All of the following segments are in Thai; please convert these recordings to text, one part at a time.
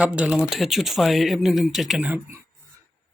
ครับเดี๋ยวเรามาเทสชุดไฟ F117 กันครับ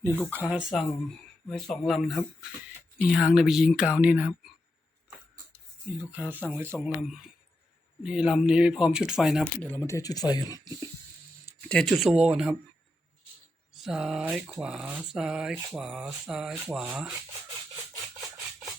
นี่ลูกค้าสั่งไว้สองลำนะครับ นี่หางในไปยิงกาวนี่นะครับ นี่ลูกค้าสั่งไว้สองลำนี่ลำนี้พร้อมชุดไฟนะครับ เดี๋ยวเรามาเทสชุดไฟกันเทสชุดสโวอนะครับ ซ้ายขวาซ้ายขวาซ้ายขวา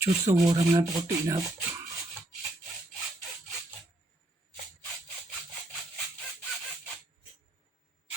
ชุดสโวทำงานปกตินะครับ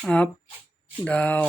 อัพดาว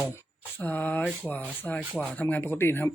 ซ้ายขวาซ้ายขวาทำงานปกตินะครับ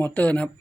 มอเตอร์นะครับ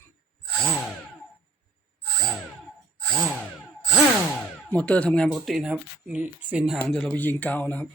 มอเตอร์ทำงานปกตินะครับ นี่ฟินหางเดี๋ยวเราไปยิงกาวนะครับ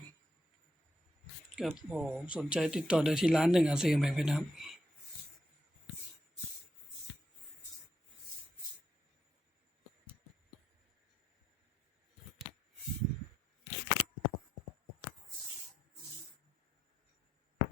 ครับผมสนใจติดต่อได้ที่ร้านหนึ่งอาเซียนแบงค์เพชรนะครับ